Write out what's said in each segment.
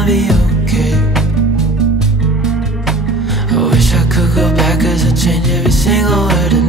I'll be okay. I wish I could go back cause I change every single word.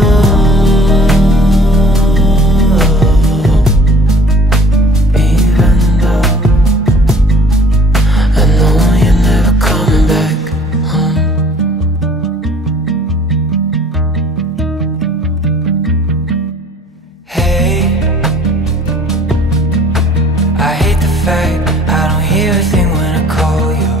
Fact I don't hear a thing when I call your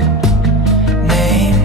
name.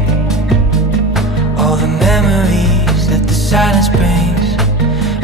All the memories that the silence brings.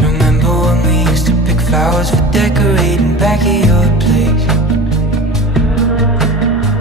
Remember when we used to pick flowers for decorating back at your place.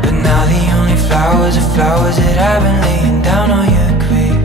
But now the only flowers are flowers that I've been laying down on your grave.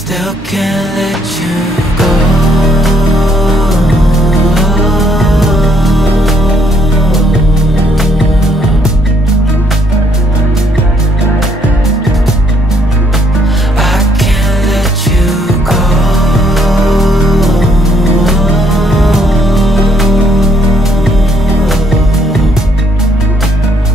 Still can't let you